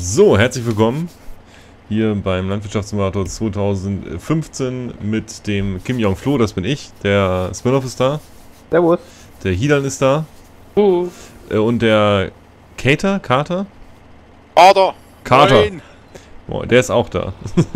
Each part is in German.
So, herzlich willkommen hier beim Landwirtschaftssimulator 2015 mit dem Kim Jong Flo, das bin ich. Der Smirnoff ist da. Servus. Der Hidan ist da. Uh. Und der Kater, Kater? Kater. Kater. Moin. Boah, der ist auch da.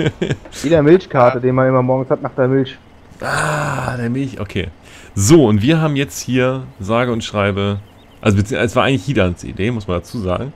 Wie der Milchkarte, den man immer morgens hat nach der Milch. ah, der Milch, okay. So, und wir haben jetzt hier, sage und schreibe, also beziehungsweise es war eigentlich Hidans Idee, muss man dazu sagen,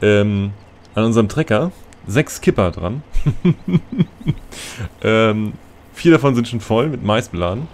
ähm, an unserem Trecker sechs Kipper dran. ähm, vier davon sind schon voll mit Mais beladen.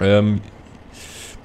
Ähm,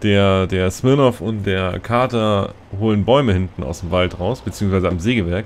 der, der Smirnoff und der Kater holen Bäume hinten aus dem Wald raus, beziehungsweise am Sägewerk.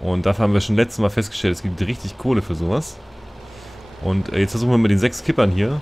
Und dafür haben wir schon letztes Mal festgestellt, es gibt richtig Kohle für sowas. Und äh, jetzt versuchen wir mit den sechs Kippern hier,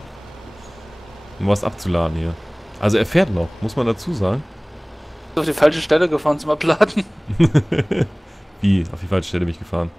um was abzuladen hier. Also er fährt noch, muss man dazu sagen. Ist auf die falsche Stelle gefahren zum Abladen. Wie, auf die falsche Stelle bin ich gefahren.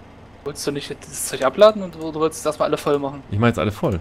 Wolltest du nicht das Zeug abladen und du wolltest erstmal alle voll machen? Ich meine jetzt alle voll.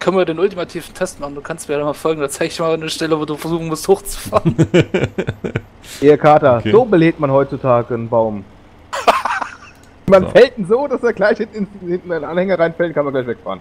Können wir den ultimativen Test machen? Du kannst mir ja mal folgen, da zeige ich dir mal eine Stelle, wo du versuchen musst hochzufahren. Ihr Kater, Okay. so belädt man heutzutage einen Baum. Man So. fällt ihn so, dass er gleich hinten, hinten in den Anhänger reinfällt, kann man gleich wegfahren.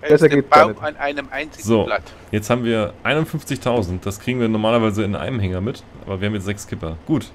Er Besser geht's Baum an einem einzigen So. Blatt. Jetzt haben wir 51.000. Das kriegen wir normalerweise in einem Hänger mit. Aber wir haben jetzt sechs Kipper. Gut.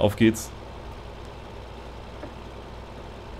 Auf geht's.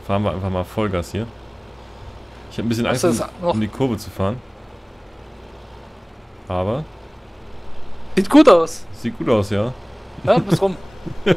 Fahren wir einfach mal Vollgas hier. Ich habe ein bisschen Angst, um, die Kurve zu fahren. Aber Sieht gut aus. sieht gut aus, ja. Ja, bis rum.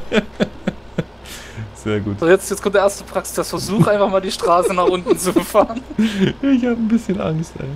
Sehr gut. So, jetzt, jetzt kommt der erste Praxistestversuch, einfach mal die Straße nach unten zu fahren. Ich habe ein bisschen Angst, ey.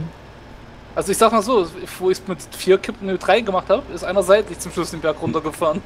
Also ich sag mal so, wo ich es mit vier Kippen mit drei gemacht habe, ist einer seitlich zum Schluss den Berg runtergefahren.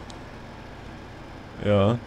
Ja.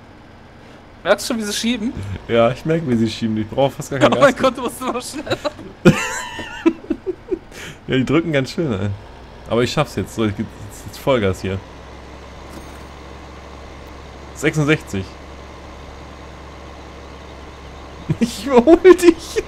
Merkst du schon, wie sie schieben? Ja, ich merke, wie sie schieben. Ich brauche fast gar kein Oh mein. Gott, du musst immer schneller. Ja, die drücken ganz schön, ey. Aber ich schaff's jetzt. So, ich geb jetzt, Vollgas hier. 66. Ich überhole dich.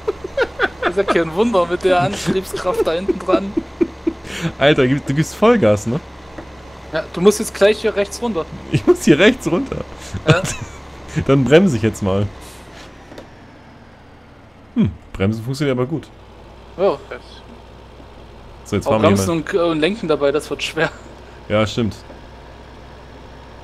ist ja kein Wunder mit der Antriebskraft da hinten dran. Alter, du gibst Vollgas, ne? Ja, du musst jetzt gleich hier rechts runter. Ich muss hier rechts runter. Ja. Dann bremse ich jetzt mal. Hm, Bremsen funktioniert aber gut. Ja, So, jetzt auch fahren wir Bremsen mal. und, und Lenken dabei, das wird schwer. Ja, stimmt.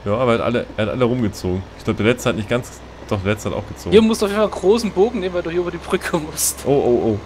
Ja, aber er hat alle, er hat alle rumgezogen. Ich glaube, der letzte hat nicht ganz... Doch, der letzte hat auch gezogen. Hier musst du auf jeden Fall einen großen Bogen nehmen, weil du hier über die Brücke musst. Oh, oh,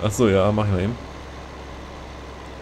oh. Achso, ja, mach ich mal eben.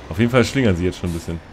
Auf jeden Fall schlingern sie jetzt schon ein bisschen.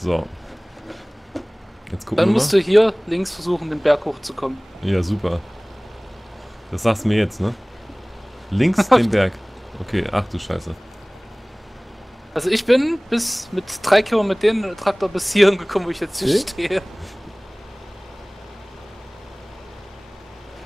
So. Jetzt gucken Dann wir musst mal. du hier links versuchen, den Berg hochzukommen. Ja, super. Das sagst du mir jetzt, ne? Links den Berg. Okay, ach du Scheiße. Also ich bin bis mit drei Kilometern mit dem Traktor bis hierhin gekommen, wo ich jetzt hier Okay. stehe.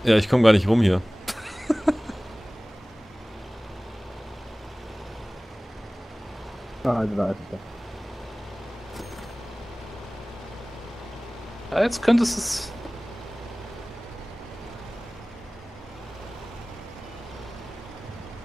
Ja, ich komme gar nicht rum hier. Ah, also da ist es. Ja, jetzt könntest es.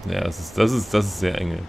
Ja, das ist, das ist, das ist sehr eng. ey.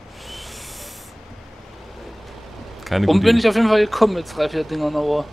Keine Und bin ich auf jeden Fall gekommen mit drei, vier Dingern, aber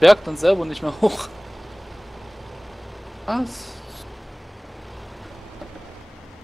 Berg dann selber nicht mehr hoch. Was?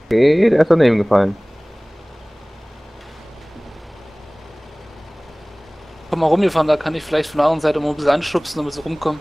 Okay, der ist daneben gefallen. Komm mal rumgefahren, da kann ich vielleicht von der anderen Seite mal ein bisschen anstupsen, damit sie rumkommen.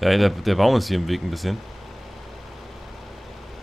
Ja, der, der Baum ist hier im Weg ein bisschen.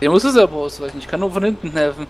Der muss es selber ausweichen, ich kann nur von hinten helfen.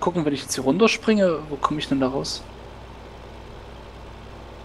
Gucken, wenn ich jetzt hier runterspringe, wo komme ich denn da raus?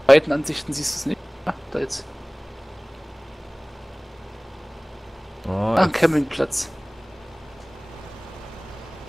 Beiden Ansichten siehst du es nicht. Ah, da jetzt. Oh, Ah, ein jetzt- Campingplatz.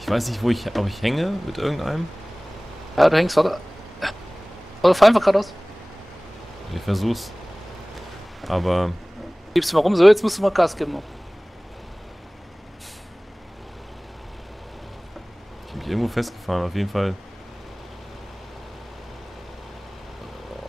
ich weiß nicht, wo ich, ob ich hänge mit irgendeinem. Ja, du hängst, warte. Oder fahr einfach geradeaus. Ich versuch's. Aber Gibst du mal rum, so, jetzt musst du mal Gas geben. ich habe mich irgendwo festgefahren, auf jeden Fall.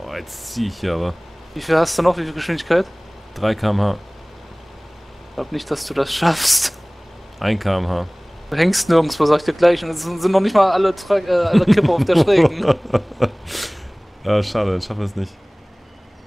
Oh, jetzt ziehe ich hier aber. Wie viel hast du noch? Wie viel Geschwindigkeit? 3 km/h, Ich glaube nicht, dass du das schaffst. 1 km/h. Du hängst nirgendwo, sag ich dir gleich. Und es sind noch nicht mal alle, Tra- äh, alle Kipper auf der Schrägen. Ja, schade, dann schaffen wir es nicht.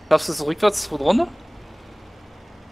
Schaffst du es rückwärts runter?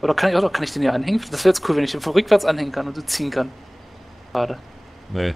Oder kann ich, oder kann ich den hier anhängen? Das wäre jetzt cool, wenn ich den von rückwärts anhängen kann und du ziehen kann. Schade. Nee.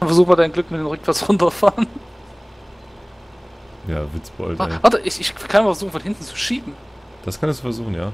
Dann versuch mal dein Glück mit dem rückwärts runterfahren. Ja, Witzbold, Ah, warte, ich, ich kann mal versuchen, von hinten zu schieben. Das kannst du versuchen, ja.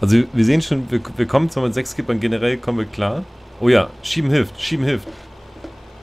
Also wir sehen schon, wir, wir kommen zwar mit sechs Skippern generell, kommen wir klar. Oh ja, schieben hilft, schieben hilft.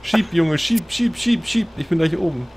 Schieb, Junge, schieb, schieb, schieb, schieb. Ich bin gleich oben.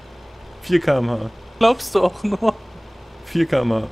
4 km/h. Glaubst du auch nur? 4 km/h.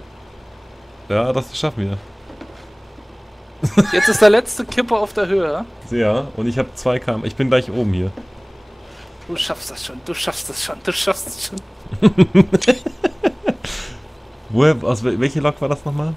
Ja, das schaffen wir. Jetzt ist der letzte Kipper auf der Höhe. Ja, und ich habe 2 km. Ich bin gleich oben hier. Du schaffst das schon, du schaffst das schon, du schaffst es schon. Woher, aus wel- welche Lok war das nochmal?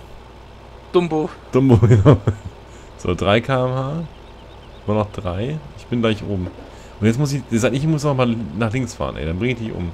Dumbo. Dumbo, genau. So, 3 km/h. Nur noch 3. Ich bin gleich oben. Und jetzt muss ich, ihr sagt, ich muss noch mal nach links fahren, ey. Dann bringe ich dich um.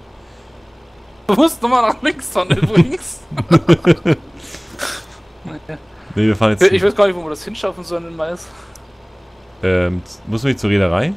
Du musst nochmal nach links fahren übrigens. Naja. Nee, wir fahren jetzt. ich weiß gar nicht, wo wir das hinschaffen sollen in Mais. ähm, muss nicht zur Reederei?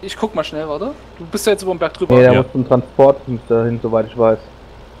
Ich guck mal schnell, warte. Du bist ja jetzt über den Berg drüber. Nee, der Ja. muss zum Transport dahin, soweit ich weiß.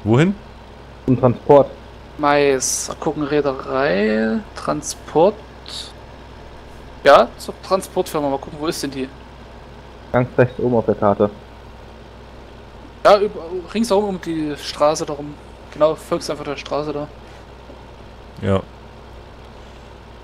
Wohin? Zum Transport. Mais. Gucken, Reederei. Transport. Ja, zur Transportfirma. Mal gucken, wo ist denn die? Ganz rechts oben auf der Karte. Ja, über, ringsherum um die Straße darum. Genau, folgst einfach der Straße da. Ja.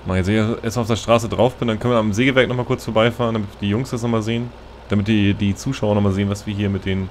Mal jetzt, wenn ich erst auf der Straße drauf bin, dann können wir am Sägewerk nochmal kurz vorbeifahren, damit die Jungs das nochmal sehen. Damit die, die Zuschauer nochmal sehen, was wir hier mit den.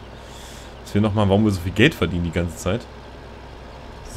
Was wir nochmal, warum wir so viel Geld verdienen die ganze Zeit.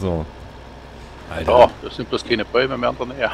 So. Alter. Ja, das sind bloß keine Bäume mehr in der Nähe.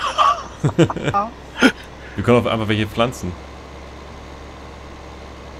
Wir können auch einfach welche pflanzen.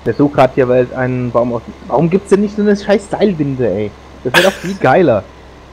Der sucht gerade hier weil einen Baum aus. Warum gibt's denn nicht so eine scheiß Seilwinde, ey? Das wäre doch viel geiler.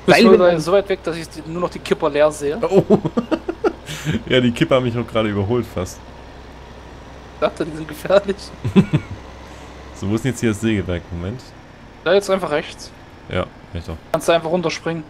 Da einem- so weit weg, dass ich nur noch die Kipper leer sehe? Oh. ja, die Kipper haben mich auch gerade überholt fast. Ich dachte, die sind gefährlich. So, wo ist denn jetzt hier das Sägewerk? Moment. Da jetzt einfach rechts. Ja, echt doch. Kannst du einfach runterspringen.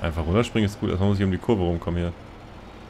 Einfach runterspringen ist gut. Erstmal muss ich um die Kurve rumkommen hier.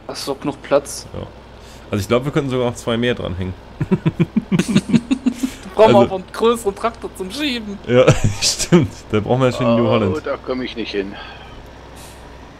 Hast du auch genug Platz. Also ich glaube, wir könnten sogar noch zwei mehr dranhängen. Du brauchst Also- aber einen größeren Traktor zum Schieben. Ja, stimmt. Da brauchen wir ja schon New Oh, Holland. da komme ich nicht hin.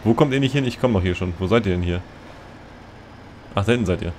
Wo kommt ihr nicht hin? Ich komme doch hier schon. Wo seid ihr denn hier? Ach, da hinten seid ihr.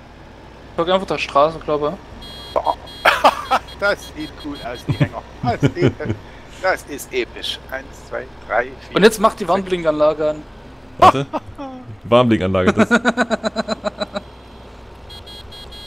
Folge einfach der Straße, glaube Das sieht cool aus, die Hänger. Das, sieht, das ist episch. Eins, zwei, drei, vier. ich. Und jetzt macht die Warnblinkanlage an. Warte. Warmblickanlage. Das.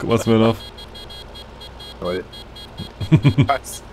Guck mal, Smirnoff. Toll. Was?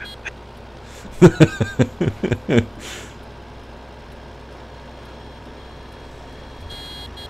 Wir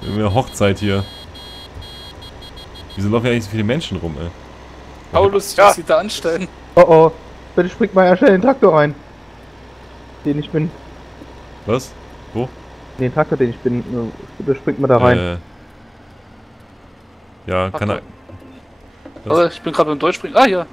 haben ja Hochzeit hier. Wieso laufen hier eigentlich so viele Menschen rum, ey? Paulus, Ja. was sie da anstellen. Oh oh. Bitte springt mal ja schnell in den Traktor rein. Den ich bin. Was? Wo? In den Traktor, den ich bin. Äh, Bitte springt mal da rein. Äh, ja, kann er. Was? Also, ich bin gerade beim Durchspringen. Ah, hier.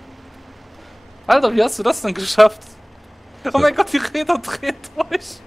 Alter, wie hast du das denn geschafft? Oh mein Gott, die Räder drehen durch.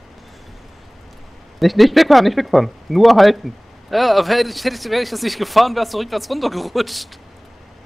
Nicht, nicht wegfahren, nicht wegfahren. Nur halten. Ja, aber hätte ich, hätte ich, wäre ich das nicht gefahren, wärst du rückwärts runtergerutscht.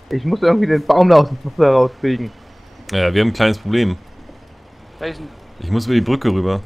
Ich muss irgendwie den Baum da aus dem Wasser rauskriegen. Ja, wir haben ein kleines Problem. Welchen? Ich muss über die Brücke rüber.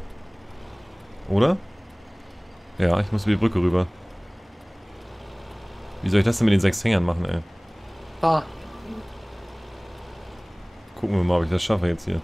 Oder? Ja, ich muss über die Brücke rüber. Wie soll ich das denn mit den sechs Hängern machen, ey? Ah, Gucken wir mal, ob ich das schaffe jetzt hier.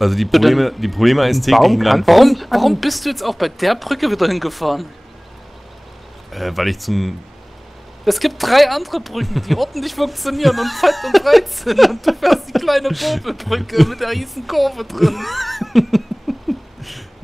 Also die Probleme, die Probleme Baum täglichen Land, warum, warum bist du jetzt auch bei der Brücke wieder hingefahren? äh, weil ich zum, Es gibt drei andere Brücken, die ordentlich funktionieren und fett und breit sind. Und du fährst die kleine Popelbrücke mit der riesen Kurve drin.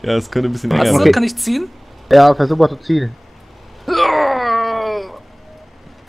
ja, es könnte ein bisschen enger Also, Okay. kann ich ziehen? Ja, versuch mal zu ziehen.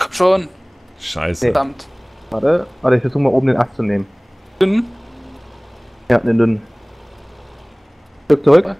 Komm schon, Scheiße. verdammt. Warte, warte, ich versuche mal oben den Ast zu nehmen. Dünn. Ja, den dünnen. Stück zurück.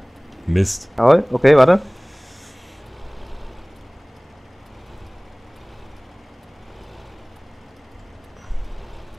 Mist. Jawohl, okay, warte.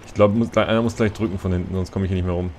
Ich glaube, einer muss gleich drücken von hinten, sonst komme ich hier nicht mehr rum.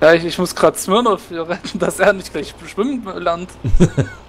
Ja, ich, ich muss gerade Smirnoff retten, dass er nicht gleich schwimmen lernt.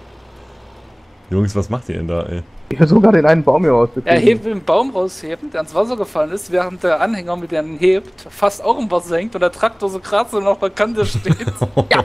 Jungs, was macht ihr denn da, ey? Ich versuche gerade den einen Baum hier Er rauszukriegen. hebt will einen Baum rausheben, der ins Wasser gefallen ist, während der Anhänger, mit dem er ihn hebt, fast auch im Wasser hängt und der Traktor so kratzt und auf der Kante steht. Ja,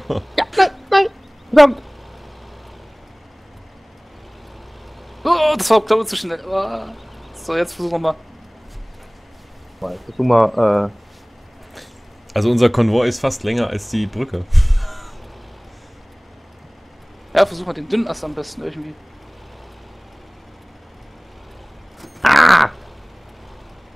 nein, nein. Verdammt. Oh, das war, glaube ich, zu schnell. Oh. So, jetzt versuchen wir mal. Mal, Versuch mal, Also unser Konvoi ist fast länger als die Brücke. Ja, versuchen wir den dünnen Ast am besten irgendwie.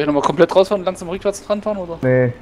Soll ich nochmal komplett rausfahren und langsam rückwärts dran fahren, oder? nee.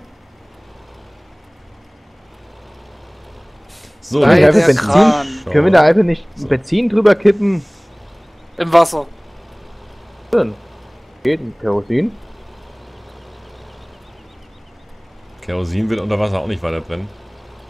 So, Nein, der Benzin. Kran. Können wir da einfach nicht Benzin drüber kippen? Im Wasser. Schön. Geht, ein Kerosin. Kerosin wird unter Wasser auch nicht weiter brennen.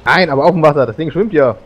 Nein, aber auf dem Wasser, das Ding schwimmt ja.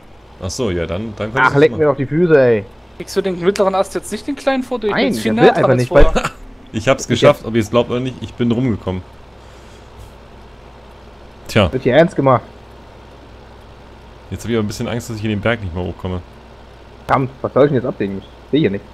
Ach so, ja, dann, dann Ach, leck mir doch die Füße, ey. Kriegst du den mittleren Ast jetzt nicht den kleinen vor? Du Nein, viel der näher will einfach nicht, weil-. Ich hab's geschafft, ob ihr es glaubt oder nicht, ich bin rumgekommen. Tja, Wird hier ernst gemacht. jetzt habe ich aber ein bisschen Angst, dass ich in den Berg nicht mehr hochkomme. Verdammt, was soll ich denn jetzt abbiegen? Ich sehe hier nicht.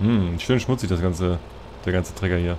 Hm, schön schmutzig das ganze, der ganze Trecker hier.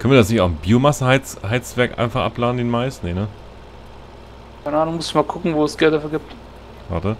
Können wir das nicht auch im Biomasse-Heizwerk einfach abladen, den Mais? Nee, ne? Keine Ahnung, muss ich mal gucken, wo es Geld dafür gibt. Warte.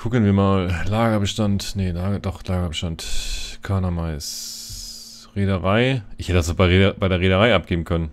Gucken wir mal. Lagerbestand. Nee, Lager, doch, Lagerbestand. Körnermais. Reederei. Ich hätte das doch bei, Reeder, bei der Reederei abgeben können.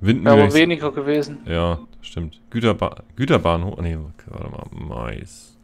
Wäre Windmühle. aber weniger gewesen. Ja, stimmt. Güterba Güterbahnhof. Nee, warte mal. Mais.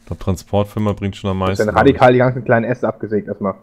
Ich glaube, Transportfirma bringt schon am Ich meisten. dann radikal die ganzen kleinen Äste abgesägt erstmal.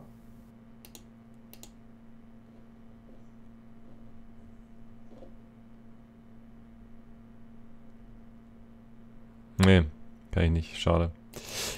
Nee, kann ich nicht. Schade.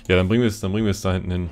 Ja, dann bringen wir es, dann bringen wir es da hinten hin.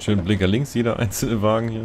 Schön Blinker links, jeder einzelne Wagen hier.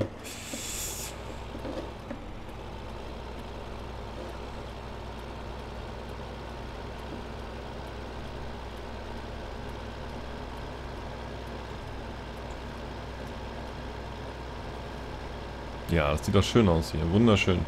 Ja, das sieht doch schön aus hier. Wunderschön.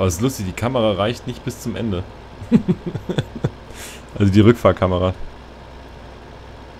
Aber es ist lustig, die Kamera reicht nicht bis zum Ende. also die Rückfahrkamera.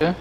Ja.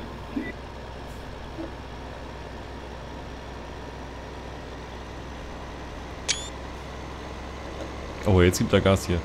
Oh, jetzt gibt er Gas hier.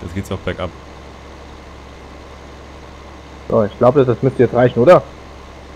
Jetzt geht's auch bergab. So, ich glaube, das müsste jetzt reichen, oder?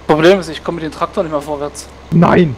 Problem ist, ich komme mit dem Traktor nicht mehr vorwärts. Nein!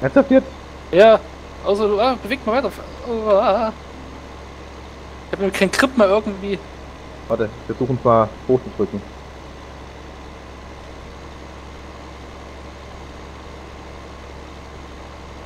Ernsthaft jetzt? Ja, außer du, ah, bewegt mal weiter. Oh, ah. Ich habe keinen Grip mehr irgendwie. Warte, wir versuchen mal hochzudrücken.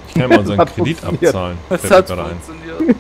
Ich kann mal unseren Kredit abzahlen. Das hat gerade ein. funktioniert.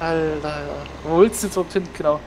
Alter, Alter. Wo willst du jetzt überhaupt hin? Genau.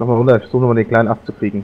Nochmal runter, ich versuche nochmal den kleinen abzukriegen.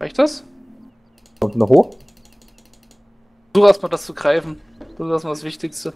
Reicht das? Kommt noch hoch? Versuch erstmal das zu greifen. Das ist erstmal das Wichtigste.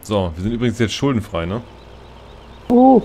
So, wir sind übrigens jetzt schuldenfrei, ne? Uh,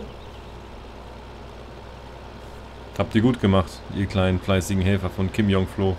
Habt ihr gut gemacht, ihr kleinen fleißigen Helfer von Kim Jong-Flo.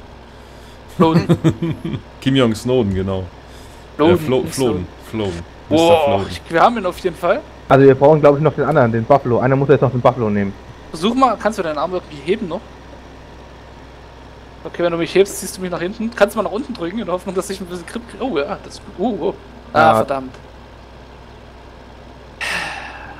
Floden. Kim Jong-Snowden, genau. Floden. Äh, Flo Floden. Floden. Floden. ich, wir haben ihn auf jeden Fall. also wir brauchen glaube ich noch den anderen, den Buffalo. Einer muss jetzt noch den Buffalo nehmen. Versuch mal, kannst du deinen Arm irgendwie heben noch? Okay, wenn du mich hebst, ziehst du mich nach hinten. Kannst du mal nach unten drücken in der Hoffnung, dass ich ein bisschen Grip kriege. Oh ja, das ist gut. Oh, oh. Ah, Ja. verdammt.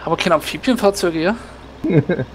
Haben wir keine Amphibienfahrzeuge hier?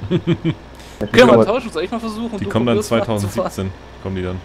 Noch mal- tauschen? Soll ich mal versuchen? Die kommen dann probierst mal zu fahren? 2017. Kommen die dann.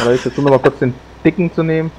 Aber ich versuche nochmal kurz den dicken zu nehmen.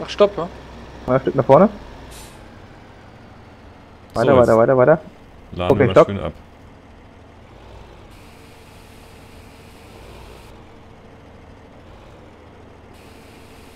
Mach Stopp, ne? Ein Stück nach vorne. Weiter, so, weiter, weiter, weiter. Laden okay, wir schön ab.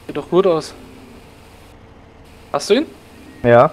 Sieht doch gut aus. Hast du ihn? Ja.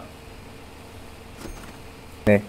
Nee.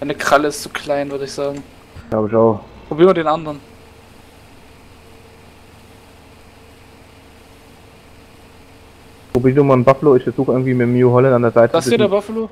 Eine Kralle ist zu klein, würde ich sagen. Glaube ich auch. Probieren wir den anderen. Probier du mal einen Buffalo, ich versuche irgendwie mit dem New Holland an der Seite Das hier der. Buffalo?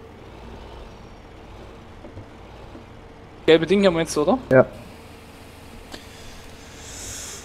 Gelbe Ding hier meinst du, oder? Ja.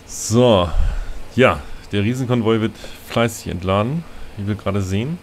So. Ja, der Riesenkonvoi wird fleißig entladen. Wie wir gerade sehen.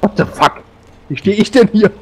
What the fuck? Wie stehe ich denn hier?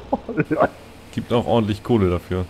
Oh. Gibt auch ordentlich Kohle dafür.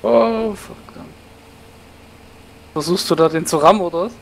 Oh, fuck. Versuchst du da den zu rammen, oder was?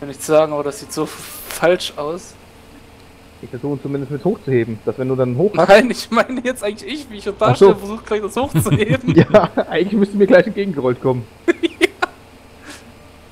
Kann nicht sagen, aber das sieht so falsch aus. ich versuche zumindest mit hochzuheben, dass wenn du dann hoch hast. Nein, ich meine jetzt eigentlich ich, wie ich Ach darstelle, so. versuche gleich das hochzuheben. Ja, eigentlich müsste mir gleich entgegengerollt kommen.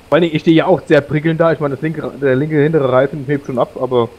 Vor allen Dingen, ich stehe ja auch sehr prickelnd da. Ich meine, das linke, der linke hintere Reifen hebt schon ab, aber.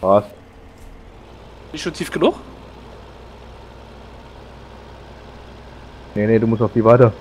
Was? Nicht schon tief genug? Nee, nee, du musst auf die weiter.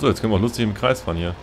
So, jetzt können wir auch lustig im Kreis fahren hier.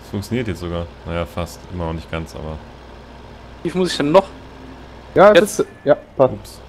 Das funktioniert jetzt sogar. Naja, fast. Immer noch nicht ganz, aber. Wie muss ich denn noch? Ja, Jetzt- das, ja, passt. Ups.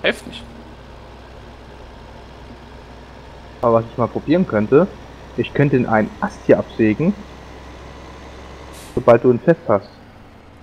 Heftig. Aber was ich mal probieren könnte, ich könnte in einen Ast hier absägen, sobald du ihn fest hast.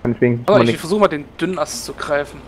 Kann ich wenigstens Aber mal ich nicht. versuche mal den dünnen Ast zu greifen.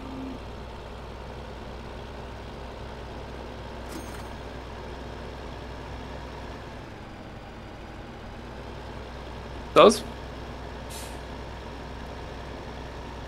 Das?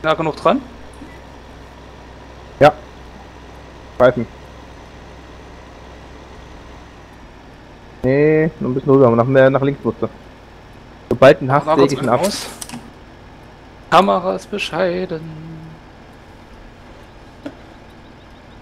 Ja, genug dran? greifen. Nee, noch ein bisschen rüber, aber nach, mehr nach links musste. Sobald Mach säge uns ich ihn ab. aus. Kamera ist bescheiden.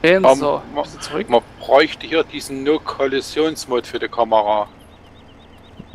Den Um, so, ma- bisschen zurück. Man bräuchte hier diesen No-Kollisionsmod für die Kamera.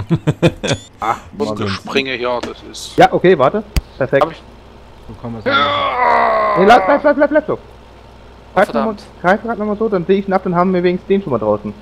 Ach, Und Stimmt. ich springe hier, das ist. Ja, okay, warte. Perfekt. Hab ich. So kann man sagen. Nee, bleib, bleib, bleib, bleib, bleib so. Greif nochmal greif nochmal so, dann sehe ich ihn ab, dann haben wir wenigstens den schon mal draußen.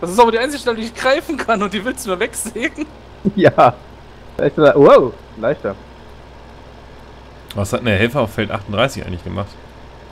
Das ist aber die einzige Stelle, die ich greifen kann und die willst du mir wegsägen. ja. Da ist er, wow, leichter. Was hat denn der Helfer auf Feld 38 eigentlich gemacht?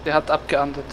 Der hat abgeerntet.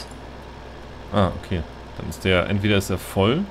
Ah, okay. Dann ist der, entweder ist er voll.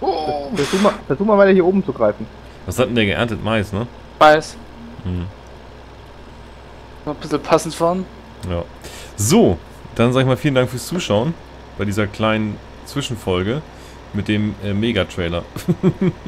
Oh, Versuch mal, versuch mal weiter hier oben zu greifen. Was hat denn der geerntet? Mais, ne? weiß. Hm. Mal ein bisschen passend fahren. Ja. So, dann sag ich mal vielen Dank fürs Zuschauen bei dieser kleinen Zwischenfolge mit dem äh, Mega-Trailer.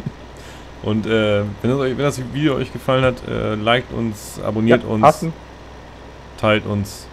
Und äh, wenn, das euch, wenn das Video euch gefallen hat, äh, liked uns, abonniert ja, uns, Hassen. teilt uns.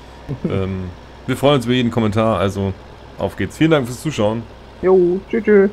ähm, wir freuen uns über jeden Kommentar, also auf geht's. Vielen Dank fürs Zuschauen. Jo, tschüss, tschüss.